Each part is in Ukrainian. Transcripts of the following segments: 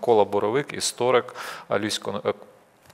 Микола Боровик, історик Львівського е,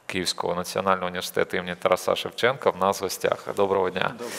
Київського національного університету імені Тараса Шевченка. В нас в гостях. Доброго дня. Доброго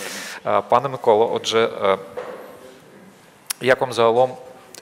дня. Пане Миколо, отже, е, як вам загалом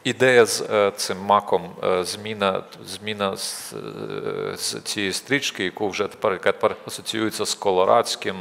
ідея з е, цим маком, е, зміна, зміна з, е, з цієї стрічки, яку вже тепер, яка тепер асоціюється з колорадським,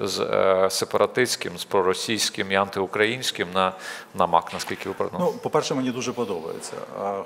з е, сепаратистським, з проросійським і антиукраїнським на, на мак, наскільки ви ну, по-перше, мені дуже подобається.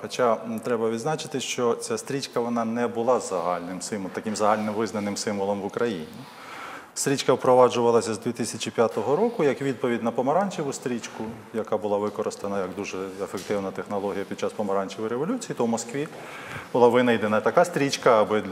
Хоча треба відзначити, що ця стрічка вона не була загальним символом, таким загальним визнаним символом в Україні. Стрічка впроваджувалася з 2005 року як відповідь на помаранчеву стрічку, яка була використана як дуже ефективна технологія під час помаранчевої революції. То в Москві була винайдена така стрічка, аби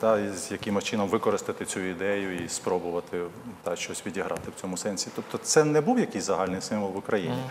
та, з якимось чином використати цю ідею і спробувати та, щось відіграти в цьому сенсі. Тобто це не був якийсь загальний символ в Україні.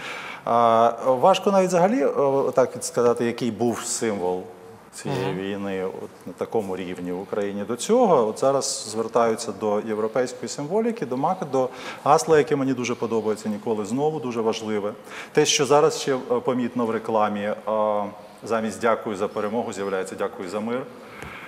А, важко навіть взагалі так сказати, який був символ цієї війни от, на такому рівні в Україні до цього. От зараз звертаються до європейської символіки, до мака, до гасла, яке мені дуже подобається ніколи знову, дуже важливе. Те, що зараз ще е, помітно в рекламі, е, замість дякую за перемогу, з'являється дякую за мир.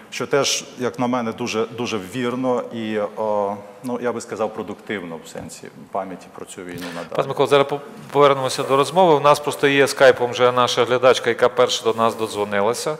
Що теж, як на мене, дуже дуже вірно і о, ну я би сказав, продуктивно в сенсі пам'яті про цю війну надалі. Пане Микола, зараз по- повернемося до розмови. У нас просто є скайпом вже наша глядачка, яка перша до нас додзвонилася.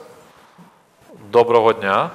Доброго дня.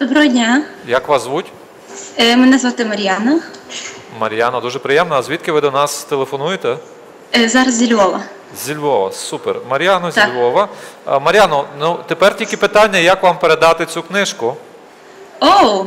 Доброго дня. Як вас звуть? Е, Мене звати Мар'яна. Мар'яна, дуже приємно. А звідки ви до нас телефонуєте? Е, Зараз зі Львова. Зі Львова, супер. Мар'яно зі Львова. Мар'яно, ну тепер тільки питання, як вам передати цю книжку? Оу!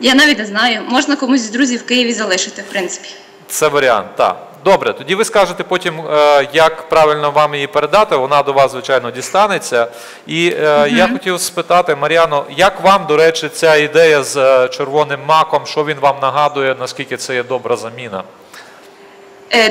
Я навіть не знаю. Можна комусь з друзів в Києві залишити, в принципі. Це варіант, так. Добре, тоді ви скажете потім, е, як правильно вам її передати. Вона до вас, звичайно, дістанеться. І е, я хотів спитати, Мар'яно, як вам, до речі, ця ідея з е, червоним маком, що він вам нагадує, наскільки це є добра заміна?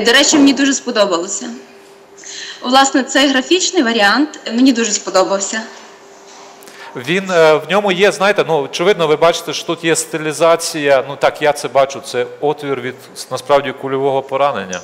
До речі, мені дуже сподобалося. Власне, цей графічний варіант мені дуже сподобався. Він е, в ньому є, знаєте, ну очевидно, ви бачите, що тут є стилізація. Ну так я це бачу. Це отвір від насправді кульового поранення.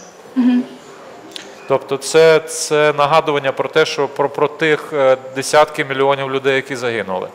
Тобто, це, це нагадування про те, що про, про тих е, десятки мільйонів людей, які загинули.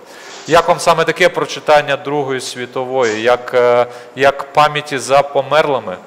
Як вам саме таке прочитання Другої світової, як, е, як пам'яті за померлими?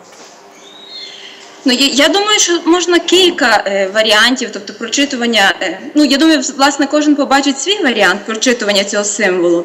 Ну, я, я думаю, що можна кілька е, варіантів, тобто прочитування. Е, ну, я думаю, власне, кожен побачить свій варіант прочитування цього символу.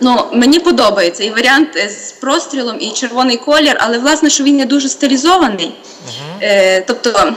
Ну, мені подобається і варіант е, з прострілом, і червоний колір, але власне, що він не дуже стилізований. Е, тобто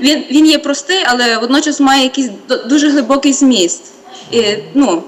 він, він є простий, але водночас має якийсь дуже глибокий зміст. І, ну,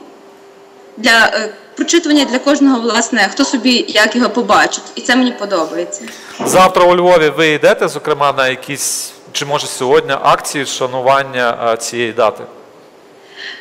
для прочитування для кожного, власне, хто собі як його побачить. І це мені подобається. Завтра у Львові ви йдете, зокрема, на якісь, чи може сьогодні, акції шанування е, цієї дати?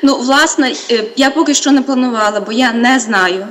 Ну, власне, е, я поки що не планувала, бо я не знаю.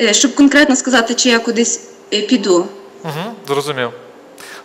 Е, Щоб конкретно сказати, чи я кудись піду. Угу, зрозумів.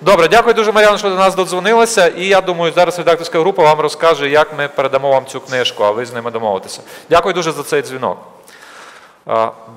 Добре, дякую дуже, Мар'яно, що до нас додзвонилися. І я думаю, зараз редакторська група вам розкаже, як ми передамо вам цю книжку, а ви з ними домовитеся. Дякую дуже за цей дзвінок.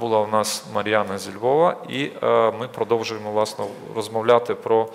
Була у нас Мар'яна зі Львова, і е, ми продовжуємо власне розмовляти про.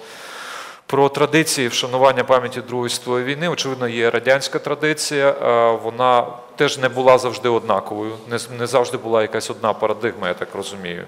Про традиції вшанування пам'яті Другої світової війни, очевидно, є радянська традиція. е, Вона теж не була завжди однаковою, не, завжди була якась одна парадигма, я так розумію.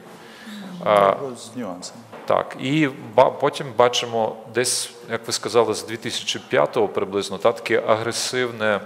З нюансами. Так, і потім бачимо десь, як ви сказали, з 2005-го приблизно, та, таке агресивне.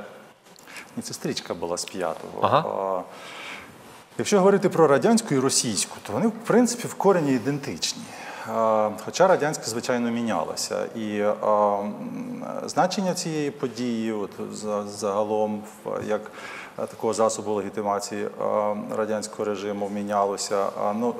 Ні, це стрічка була з п'ятого. Ага. Якщо говорити про радянську і російську, то вони в принципі в корені ідентичні. Хоча радянська, звичайно, мінялася. І а, значення цієї події, от, за- загалом, як такого засобу легітимації радянського режиму мінялося. А, ну,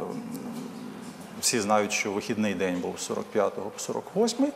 всі знають, що вихідний день був з 45 по 48-й.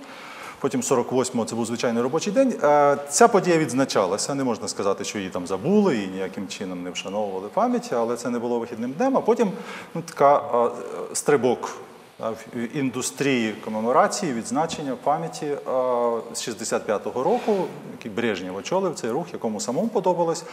Потім 48-го це був звичайний робочий день. Е, Ця подія відзначалася. Не можна сказати, що її там забули і ніяким чином не вшановували пам'ять, але це не було вихідним днем. А потім ну, така е, стрибок в індустрії комеморації, відзначення пам'яті е, з 65-го року, який Брежнєв очолив цей рух, якому самому подобалось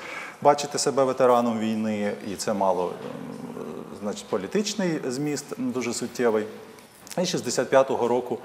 бачити себе ветераном війни, і це мало значить, політичний зміст дуже суттєвий. І 65-го року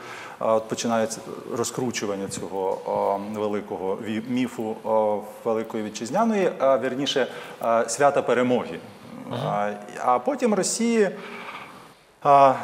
починається розкручування цього великого міфу Великої Вітчизняної, а вірніше свята перемоги. А, а потім Росії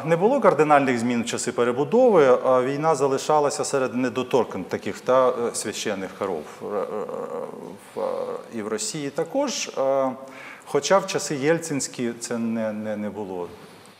Не було кардинальних змін в часи перебудови, а війна залишалася серед недоторкань таких та е, священних коров. Р- в- І в Росії також. Е, Хоча в часи Єльцинські це не, не, не було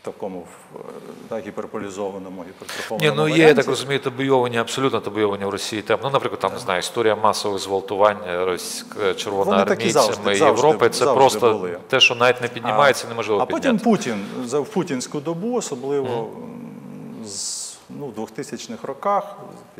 в такому е, так, гіперполізованому, Ні, гіпертрофованому ну є, я так розумію, табуйовані, абсолютно табуйовані в Росії тем. Ну, наприклад, там не знаю, історія масових зґвалтувань е, рось- червоноармійцями Європи. Це завжди просто були. те, що навіть не піднімається, неможливо А потім. Путін в путінську добу, особливо м, з ну, 2000-х роках,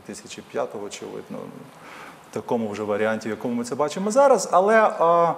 2005-го, очевидно, в такому вже варіанті, в якому ми це бачимо зараз. Але а,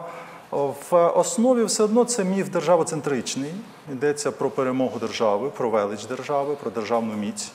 в основі все одно це міф державоцентричний. Йдеться про перемогу держави, про велич держави, про державну міць.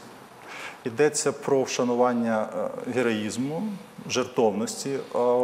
Йдеться про вшанування е, героїзму, жертовності е,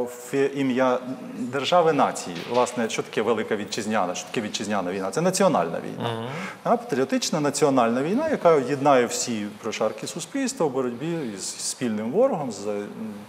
в ім'я держави нації. Власне, що таке велика вітчизняна? Що таке вітчизняна війна? Це національна війна. А, Патріотична національна війна, яка єднає всі прошарки суспільства в боротьбі із спільним ворогом за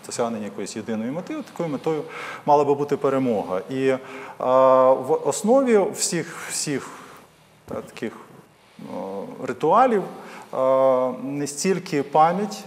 досягнення якоїсь єдиної мети. Такою метою мала би бути перемога. І е, в основі всіх всіх таких о, ритуалів не стільки пам'ять,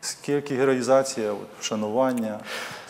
скільки героїзація, вшанування,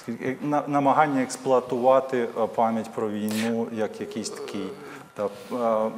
скільки на- намагання експлуатувати пам'ять про війну як якийсь такий та, е,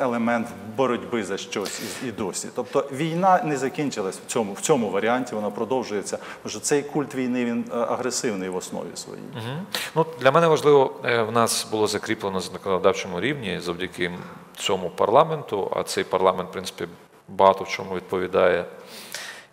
елемент боротьби за щось і, досі. Тобто війна не закінчилась в цьому, в цьому варіанті, вона продовжується. Тому цей культ війни він е, агресивний в основі своїй. Мгм. Ну, для мене важливо, е, в нас було закріплено на законодавчому рівні завдяки цьому парламенту, а цей парламент, в принципі, багато в чому відповідає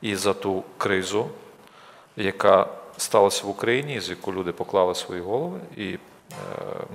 і за ту кризу, яка сталася в Україні, з яку люди поклали свої голови. І е,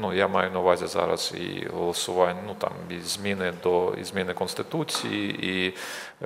ну, я маю на увазі зараз і голосування, ну там і зміни до і зміни конституції, і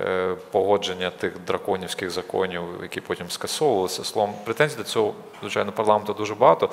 е, погодження тих драконівських законів, які потім скасовувалися. Словом, претензій до цього, звичайно, парламенту дуже багато.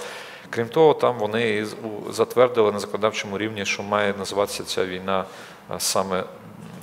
Крім того, там вони затвердили на законодавчому рівні, що має називатися ця війна е, саме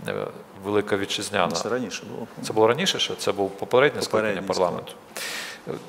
е, Велика Вітчизняна. Це раніше було. Це було раніше, ще це був попереднє скликання парламенту.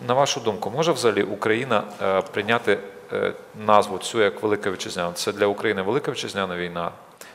На вашу думку, може взагалі Україна е, прийняти е, назву цю як Велика Вітчизняна? Це для України Велика Вітчизняна війна?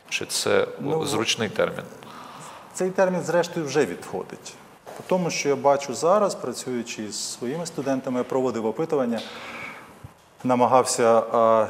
Чи це Ну, зручний термін? Цей термін, зрештою, вже відходить. По тому, що я бачу зараз, працюючи з своїми студентами, я проводив опитування, намагався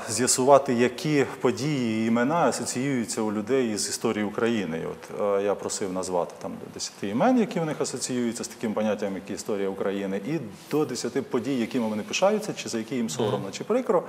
з'ясувати, які події і імена асоціюються у людей із історією України. І от я просив назвати там до 10 імен, які в них асоціюються з таким поняттям, як історія України, і до 10 подій, якими вони пишаються, чи за які їм соромно, чи прикро.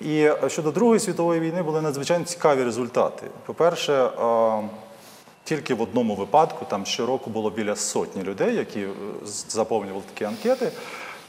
І щодо Другої світової війни були надзвичайно цікаві результати. По-перше, тільки в одному випадку, там щороку було біля сотні людей, які е, заповнювали такі анкети.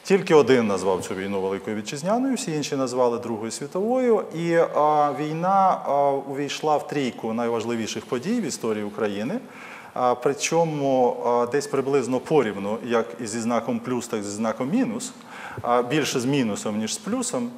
Тільки один назвав цю війну Великою Вітчизняною, всі інші назвали Другою світовою. І а, війна а, увійшла в трійку найважливіших подій в історії України. А, причому а, десь приблизно порівну, як і зі знаком плюс, так і зі знаком мінус, а, більше з мінусом, ніж з плюсом.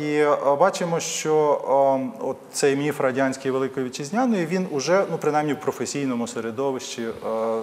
І бачимо, що цей міф радянської Великої Вітчизняної він уже, ну принаймні в професійному середовищі,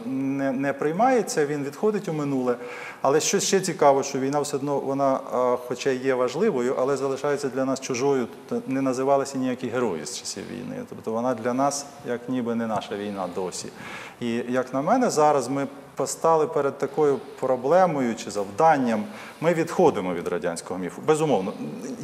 не, не приймається, він відходить у минуле. Але що ще цікаво, що війна все одно вона, хоча й є важливою, але залишається для нас чужою. Тобто не називалися ніякі герої з часів війни. Тобто вона для нас як ніби не наша війна досі. І як на мене, зараз ми постали перед такою проблемою чи завданням. Ми відходимо від радянського міфу. Безумовно,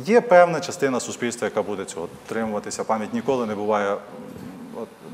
є певна частина суспільства, яка буде цього дотримуватися. Пам'ять ніколи не буває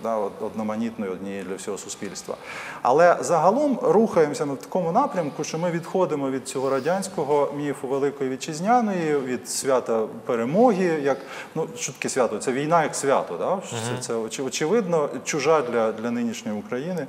да, одноманітною однією для всього суспільства. Але загалом рухаємося ми в такому напрямку, що ми відходимо від цього радянського міфу Великої Вітчизняної, від свята перемоги. Як ну що свято? Це війна як свято. Да? Це, це очевидно чужа для, для нинішньої України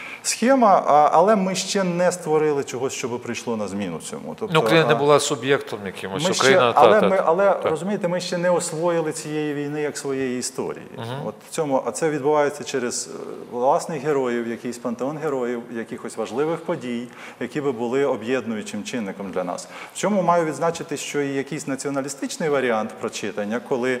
схема, а, але ми ще не створили чогось, щоб прийшло на зміну цьому. Тобто, Ну, Україна не була суб'єктом якимось. ми ще, Україна, та, але та, ми, але та. розумієте, ми ще не освоїли цієї війни як своєї історії. От в цьому, а це відбувається через е, власних героїв, якийсь пантеон героїв, якихось важливих подій, які би були об'єднуючим чинником для нас. В чому маю відзначити, що і якийсь націоналістичний варіант прочитання, коли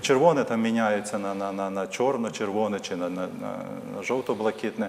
червоне там міняється на, на, на, на чорно-червоне чи на, на, на жовто-блакитне,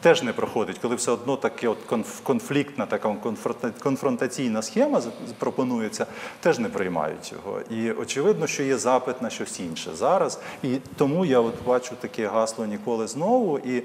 теж не проходить, коли все одно таке от конф- конфліктна, така конфронта- конфронтаційна схема пропонується, теж не приймають його. І очевидно, що є запит на щось інше зараз. І тому я от бачу таке гасло ніколи знову. І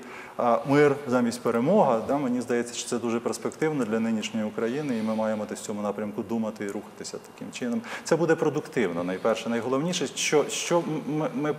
мир замість перемога. Да, мені здається, що це дуже перспективно для нинішньої України, і ми маємо десь в цьому напрямку думати і рухатися таким чином. Це буде продуктивно. Найперше, найголовніше, що, що ми, ми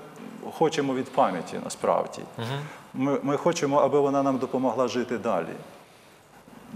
хочемо від пам'яті насправді. Ми, ми хочемо, аби вона нам допомогла жити далі.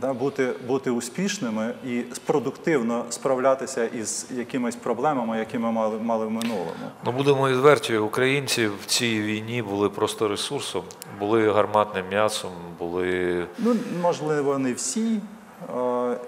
Да, бути, бути успішними і продуктивно справлятися із якимись проблемами, які ми мали, мали в минулому. Ну, будемо відверті, українці в цій війні були просто ресурсом, були гарматним м'ясом, були. Ну, можливо, не всі.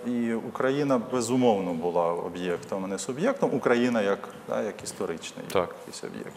І Україна безумовно була об'єктом, а не суб'єктом. Україна як, да, як історичний Так. якийсь об'єкт.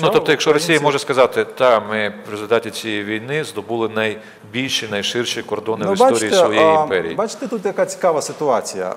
Ну, тобто, якщо Росія може сказати, та ми в результаті цієї війни здобули найбільші, найширші кордони в історії своєї Ну, імперії. Бачите, тут яка цікава ситуація.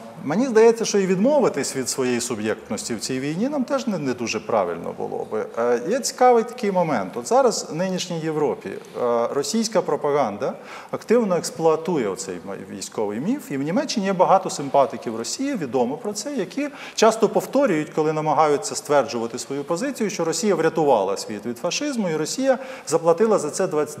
Мені здається, що і відмовитись від своєї суб'єктності в цій війні нам теж не, не дуже правильно було би. Е, є цікавий такий момент. От зараз в нинішній Європі е, російська пропаганда активно експлуатує оцей м- військовий міф. І в Німеччині є багато симпатиків Росії, відомо про це, які часто повторюють, коли намагаються стверджувати свою позицію, що Росія врятувала світ від фашизму, і Росія заплатила за це 20,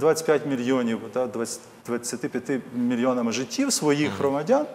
25 мільйонів, та, 20, 25 мільйонами життів своїх громадян.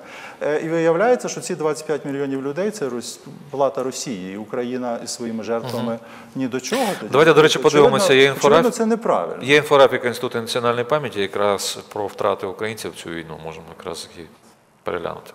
Е, І виявляється, що ці 25 мільйонів людей це плата Росії, і Україна із своїми жертвами ні до чого. Давайте, до речі, подивимося, є інфографіка, це неправильно. Є інфографік Інституту національної пам'яті, якраз про втрати українців в цю війну можемо якраз і переглянути.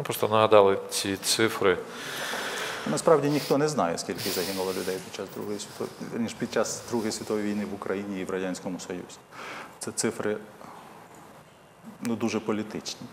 Ну, просто нагадали ці цифри. Насправді ніхто не знає, скільки загинуло людей під час Другої світової ніж під час Другої світової війни в Україні і в Радянському Союзі. Це цифри ну, дуже політичні.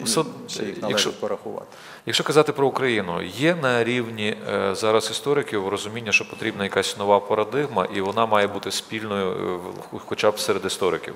І Все- ще їх якщо- порахувати. Якщо казати про Україну, є на рівні е, зараз істориків розуміння, що потрібна якась нова парадигма, і вона має бути спільною е, хоча б серед істориків.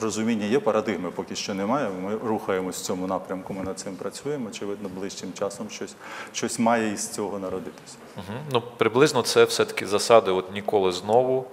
Розуміння є, парадигми поки що немає. Ми рухаємось в цьому напрямку, ми над цим працюємо. Очевидно, ближчим часом щось, щось має із цього народитися. Мгм. Ну, приблизно це все-таки засади от ніколи знову.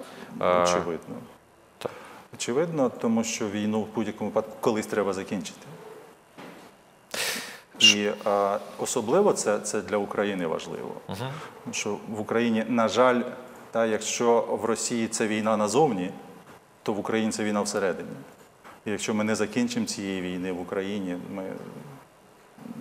Е, Очевидно. так. Очевидно, тому що війну в будь-якому випадку колись треба закінчити. І а, особливо це, це для України важливо. Тому що в Україні, на жаль, та, якщо в Росії це війна назовні, то в Україні це війна всередині. І якщо ми не закінчимо цієї війни в Україні, ми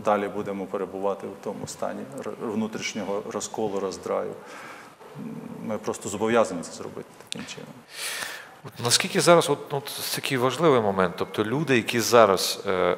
далі будемо перебувати в тому стані внутрішнього розколу, роздраю. Ми просто зобов'язані це зробити таким чином. От Наскільки зараз от, от такий важливий момент? Тобто люди, які зараз е,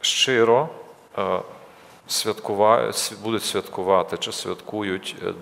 щиро е, святкува, будуть святкувати чи святкують е,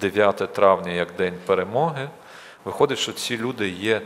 9 травня як День перемоги, виходить, що ці люди є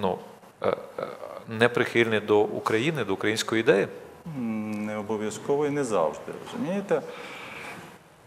ну, е, е, неприхильні до України, до української ідеї. Не обов'язково і не завжди, розумієте?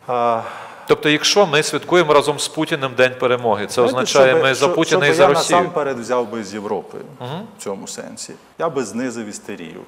А, Тобто, якщо ми святкуємо разом з Путіним День перемоги, це знаєте, означає, щоби- ми за що- Путіна і за я Росію. насамперед взяв би з Європи в цьому сенсі. Я би знизив істерію,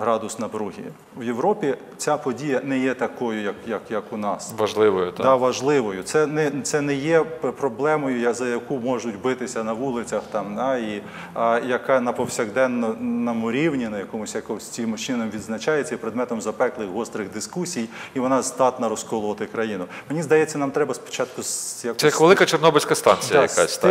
градус напруги. В Європі ця подія не є такою, як, як, як у нас. Важливою, так. Да, важливою. Це не, це не є проблемою, за яку можуть битися на вулицях, там, да, і, а, яка на повсякденному рівні, на якомусь якось цим чином відзначається і предметом запеклих гострих дискусій, і вона здатна розколоти країну. Мені здається, нам треба спочатку з- якось Це як велика Чорнобильська станція так, якась. та,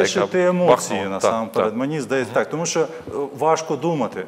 яка емоції насамперед. Мені здається так, тому що е, важко думати.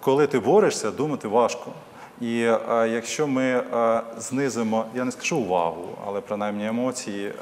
Коли ти борешся, думати важко. І е, якщо ми е, знизимо, я не скажу увагу, але принаймні емоції е,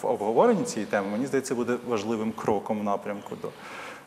в обговоренні цієї теми, мені здається, буде важливим кроком в напрямку до,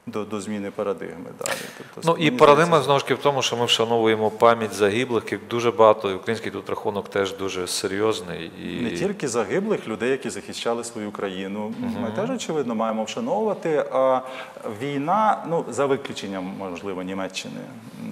до, до зміни парадигми далі. Тобто, Ну і парадигма знову ж таки в тому, що ми вшановуємо пам'ять загиблих, яких дуже багато, і український тут рахунок теж дуже серйозний. І... Не тільки загиблих людей, які захищали свою країну. Ми теж очевидно маємо вшановувати. А війна, ну за виключенням, можливо, Німеччини,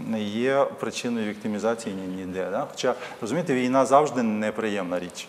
не є причиною віктимізації ні- ніде. Да? Хоча розумієте, війна завжди неприємна річ,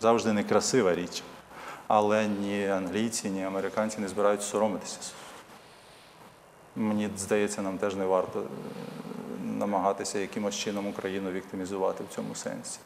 завжди некрасива річ. Але ні англійці, ні американці не збираються соромитися. Мені здається, нам теж не варто е, намагатися якимось чином Україну віктимізувати в цьому сенсі.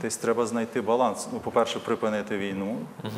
Тобто треба знайти баланс. Ну, по-перше, припинити війну, е,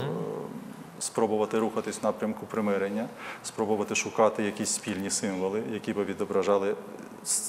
спробувати рухатись в напрямку примирення, спробувати шукати якісь спільні символи, які би відображали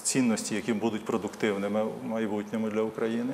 цінності, які будуть продуктивними в майбутньому для України.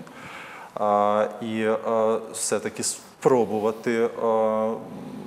А, і а, все-таки спробувати а,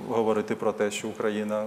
говорити про те, що Україна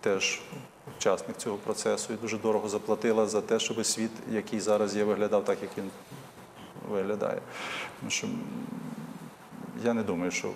теж учасник цього процесу і дуже дорого заплатила за те, щоб світ, який зараз є, виглядав так, як він виглядає. Тому що я не думаю, що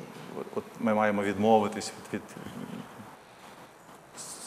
от, ми маємо відмовитись від, від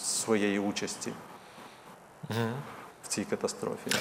своєї участі в цій катастрофі.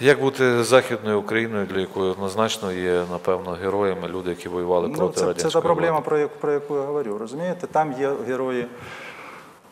Як бути західною Україною, для якої однозначно є, напевно, героями люди, які воювали Ну, проти це, це радянської та проблема, влади? про яку, про яку я говорю. Розумієте, там є герої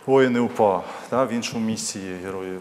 воїни УПА, та, в іншому місці є герої.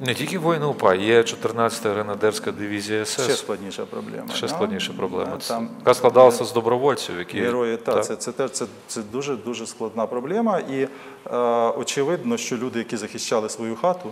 Не тільки воїни УПА, є 14-та гренадерська дивізія СС. Ще складніша проблема. Ще да? складніша проблема. Да, Це- Там яка складалася з добровольців, які Герої, та, так. це, це, теж- це, це дуже дуже складна проблема. І е, очевидно, що люди, які захищали свою хату,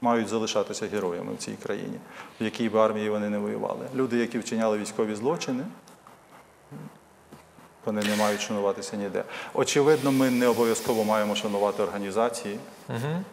мають залишатися героями в цій країні, в якій би армії вони не воювали. Люди, які вчиняли військові злочини, вони не мають шануватися ніде. Очевидно, ми не обов'язково маємо шанувати організації,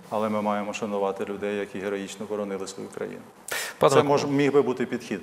але ми маємо шанувати людей, які героїчно боронили свою країну. Пане Це мож, міг би бути підхід.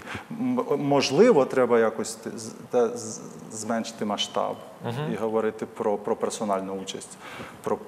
Можливо, треба якось та- зменшити масштаб і говорити про, про персональну участь, про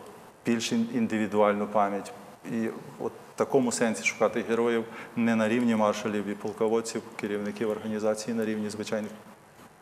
більш індивідуальну пам'ять. І от в такому сенсі шукати героїв не на рівні маршалів і полководців, керівників організації, на рівні звичайних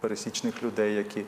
пересічних людей, які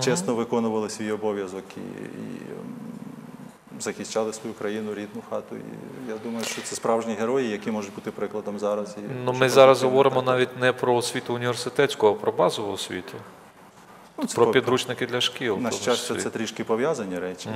чесно виконували свій обов'язок і, і захищали свою країну, рідну хату. І я думаю, що це справжні герої, які можуть бути прикладом зараз. І Ну, ми зараз говоримо так. навіть не про освіту університетську, а про базову освіту. Ну, це Про підручники для шкіл. На щастя, це трішки пов'язані речі.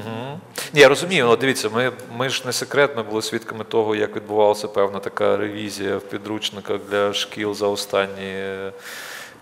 Ні, я розумію, ну, дивіться, ми, ми ж не секрет, ми були свідками того, як відбувалася певна така ревізія в підручниках для шкіл за останні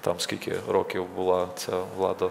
там скільки років була ця влада.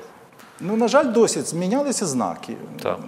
Ну, на жаль, досі змінялися знаки. Так.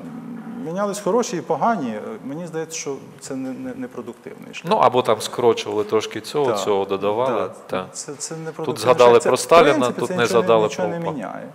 Мінялись хороші і погані. Мені здається, що це не, не, не продуктивний шлях. Ну або там скорочували трошки цього, Так, цього додавали. так. Так. Це, це не Тут згадали шлях. Про Сталіна, принципі, тут це не нічого згадали нічого про не УПА. міняє.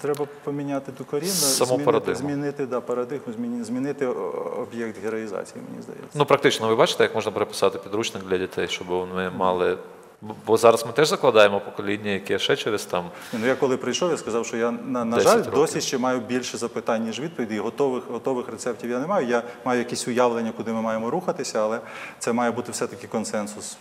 Треба поміняти ту корінну, змінити, змінити да, парадигму, змінити, змінити об'єкт героїзації, мені здається. Ну, практично, ви бачите, як можна переписати підручник для дітей, щоб вони мали. Бо зараз ми теж закладаємо покоління, яке ще через там. Ну я коли прийшов, я сказав, що я на, на жаль років. досі ще маю більше запитань, ніж відповідей. Готових готових рецептів я не маю. Я маю якісь уявлення, куди ми маємо рухатися, але це має бути все-таки консенсус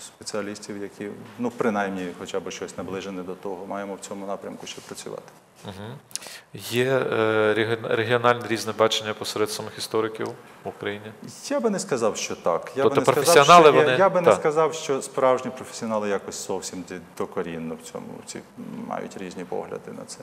спеціалістів, які ну принаймні, хоча б щось наближене до того, маємо в цьому напрямку ще працювати. Є е, регіональне різне бачення посеред самих істориків в Україні. Я би не сказав, що так. Я Тобто би не сказав, професіонали, що, вони- я, би не сказав, що справжні професіонали якось зовсім докорінно в цьому ці мають різні погляди на це.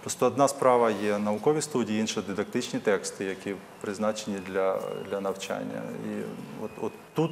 Просто одна справа є наукові студії, інша дидактичні тексти, які призначені для, для навчання. І от, от тут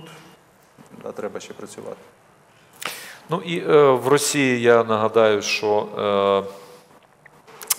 треба ще працювати. Ну і е, в Росії я нагадаю, що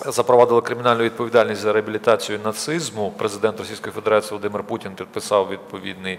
е, запровадили кримінальну відповідальність за реабілітацію нацизму. Президент Російської Федерації Володимир Путін підписав відповідний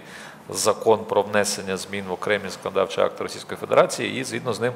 закон про внесення змін в окремі законодавчі акти Російської Федерації, і згідно з ним.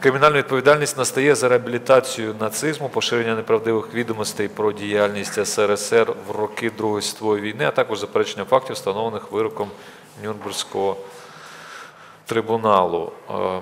Кримінальна відповідальність настає за реабілітацію нацизму, поширення неправдивих відомостей про діяльність СРСР в роки Другої світової війни, а також заперечення фактів, встановлених вироком Нюрнберзького трибуналу. Е,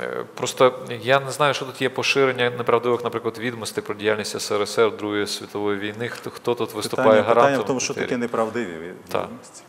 е, Просто я не знаю, що тут є поширення неправдивих, наприклад, відомостей про діяльність СРСР Другої світової війни. Хто, хто тут виступає Питання, гарантом? питання в тому, що такі таке неправдиві відомості.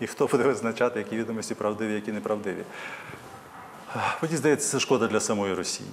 і хто буде визначати, які відомості правдиві, які неправдиві. Мені здається, це шкода для самої Росії.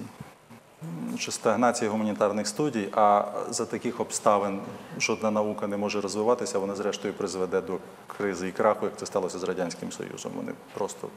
М, Що стагнація гуманітарних студій, а за таких обставин жодна наука не може розвиватися, вона зрештою призведе до кризи і краху, як це сталося з Радянським Союзом. Вони просто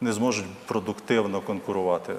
не зможуть продуктивно конкурувати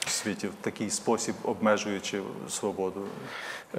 в світі в такий спосіб, обмежуючи свободу.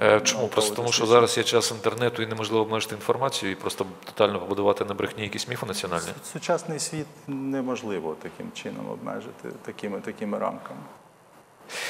Е, Чому? Просто тому, що зараз є час інтернету і неможливо обмежити інформацію і просто тотально побудувати на брехні якісь міфи національні. Сучасний світ неможливо таким чином обмежити такими, такими рамками.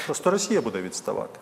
Просто Росія буде відставати.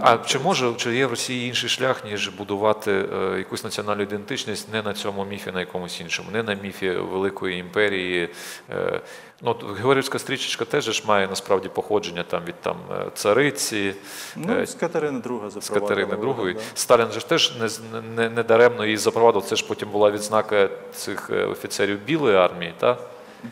А чи може чи є в Росії інший шлях, ніж будувати е, якусь національну ідентичність не на цьому міфі, на якомусь іншому, не на міфі великої імперії? Е, ну, от Георгіївська стрічечка теж ж має насправді походження там від там е, цариці. Ну, е, з Катерини II з. Катерини II. да. Сталін же теж не, не, не даремно її запровадив. Це ж потім була відзнака цих е, офіцерів Білої армії, так?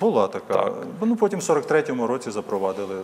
Була така. Так. Ну, потім в 43-му році запровадили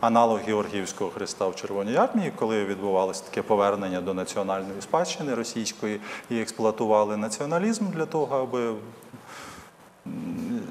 аналог Георгіївського Христа в Червоній армії, коли відбувалося таке повернення до національної спадщини російської і експлуатували націоналізм для того, аби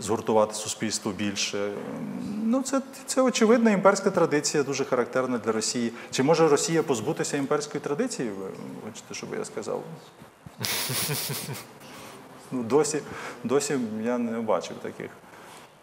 згуртувати суспільство більше. Ну, це, це очевидна імперська традиція, дуже характерна для Росії. Чи може Росія позбутися імперської традиції? Ви хочете, щоб я сказав? Ну, досі, досі я не бачив таких.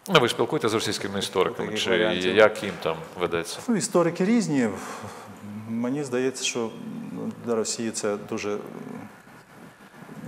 Ну, ви спілкуєтеся з російськими істориками, чи варіантів. як їм там ведеться? Ну, історики різні. Мені здається, що для Росії це дуже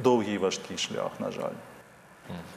довгий і важкий шлях, на жаль.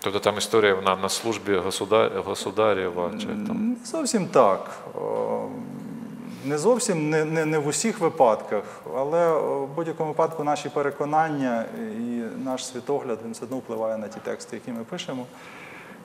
Тобто там історія вона на службі государ... государєва, чи там. Не зовсім так. Не зовсім не, не, не в усіх випадках, але в будь-якому випадку наші переконання і наш світогляд він все одно впливає на ті тексти, які ми пишемо.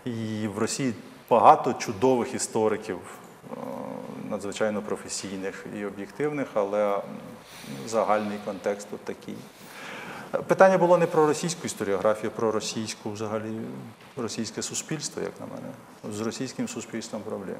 І в Росії багато чудових істориків, надзвичайно професійних і об'єктивних, але загальний контекст тут такий. Питання було не про російську історіографію, а про російську взагалі російське суспільство, як на мене. З російським суспільством проблеми.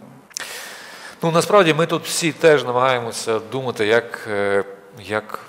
Ну насправді ми тут всі теж намагаємося думати, як, е, як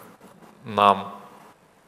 нам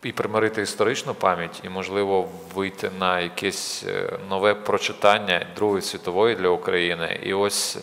і примирити історичну пам'ять, і, можливо, вийти на якесь е, нове прочитання Другої світової для України. І ось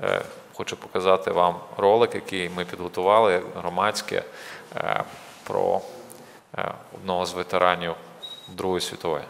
е, хочу показати вам ролик, який ми підготували громадське е, про одного з ветеранів Другої світової.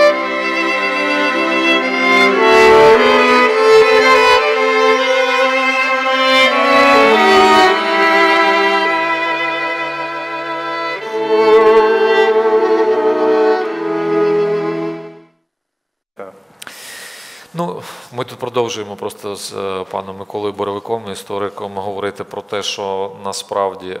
Продовжуємо просто з е, паном Миколою Боровиком, істориком, говорити про те, що насправді е,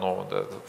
ну,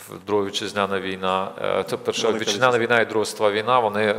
в Друга вітчизняна війна, е, це перша вітчизняна війна і Друга світова війна, вони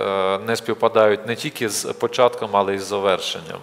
не співпадають не тільки з початком, але й з завершенням.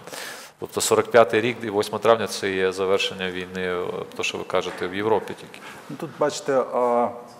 Тобто 45-й рік і 8 травня це є завершення війни, то, що ви кажете, в Європі тільки. Ну, Тут, бачите,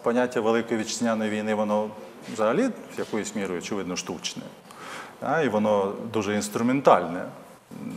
поняття Великої вітчизняної війни, воно взагалі якоюсь мірою, очевидно, штучне. І воно дуже інструментальне.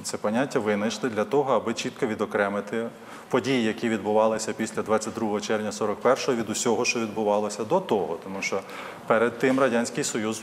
Це поняття винайшли для того, аби чітко відокремити події, які відбувалися після 22 червня 41-го від усього, що відбувалося до того. Тому що перед тим Радянський Союз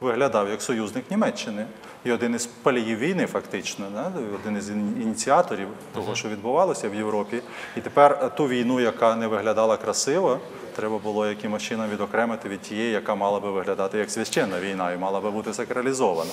виглядав як союзник Німеччини і один із паліїв війни, фактично, один із ініціаторів того, що відбувалося в Європі. І тепер ту війну, яка не виглядала красиво, треба було якимось чином відокремити від тієї, яка мала би виглядати як священна війна і мала би бути сакралізована.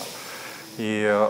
І е,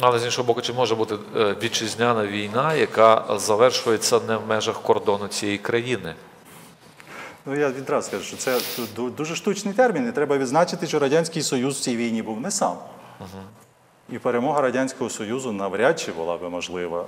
Але з іншого боку, чи може бути е, вітчизняна війна, яка завершується не в межах кордону цієї країни? Ну, я відразу скажу, що це дуже штучний термін, і треба відзначити, що Радянський Союз в цій війні був не сам. І перемога Радянського Союзу навряд чи була би можлива,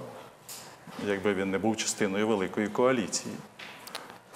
якби він не був частиною великої коаліції.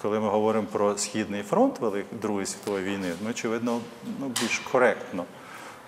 Коли ми говоримо про Східний фронт Другої світової війни, ми, очевидно, ну, більш коректно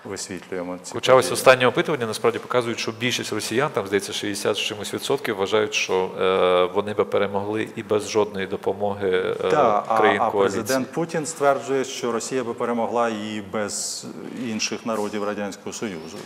висвітлюємо ці Хоча ось події. останні опитування насправді показують, що більшість росіян, там здається, 60 з чимось відсотків, вважають, що е, вони би перемогли і без жодної допомоги е, Так, а, країн а коаліції. президент Путін стверджує, що Росія би перемогла і без інших народів Радянського Союзу.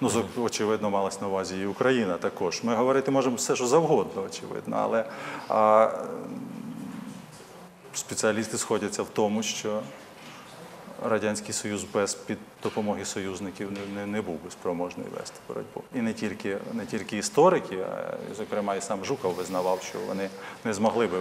Ну, з- очевидно, малась на увазі і Україна також. Ми говорити можемо все, що завгодно, очевидно, але а, спеціалісти сходяться в тому, що Радянський Союз без під допомоги союзників не, не, був би спроможний вести боротьбу. І не тільки, не тільки історики, а зокрема і сам Жуков визнавав, що вони не змогли би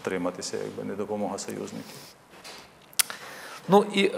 втриматися, якби не допомога союзників. Ну і е,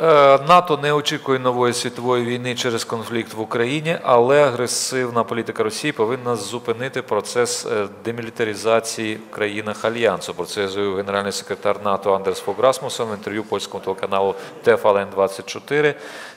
НАТО не очікує нової світової війни через конфлікт в Україні, але агресивна політика Росії повинна зупинити процес е, демілітаризації в країнах альянсу. Про це заявив генеральний секретар НАТО Андерс Фог в інтерв'ю польському телеканалу ТФЛН 24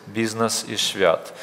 Бізнес і Швят.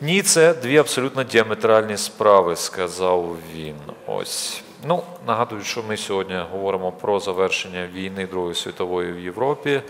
Ні, це дві абсолютно діаметральні справи, сказав він. Ось. Ну, нагадую, що ми сьогодні говоримо про завершення війни Другої світової в Європі.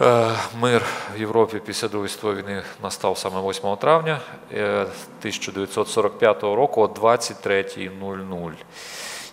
Е, Мир в Європі після Другої світової війни настав саме 8 травня е, 1945 року о 23.00.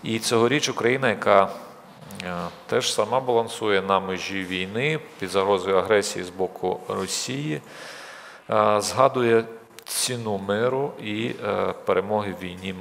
І цьогоріч Україна, яка е, теж сама балансує на межі війни під загрозою агресії з боку Росії, е, згадує ціну миру і е, перемоги в війні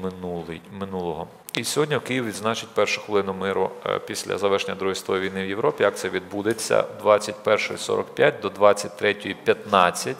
минулого. І сьогодні Київ відзначить першу хвилину миру е, після завершення Другої світової війни в Європі. Акція відбудеться 21.45 до 23.15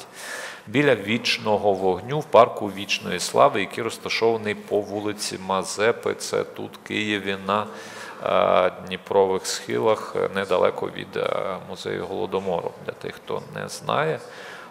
біля вічного вогню в парку Вічної слави, який розташований по вулиці Мазепи. Це тут Києві на е, Дніпрових схилах, е, недалеко від музею Голодомору, для тих, хто не знає.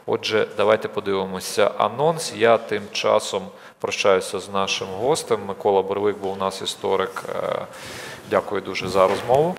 Отже, давайте подивимося анонс. Я тим часом прощаюся з нашим гостем. Микола Боровик був у нас історик. Е, Дякую дуже за розмову.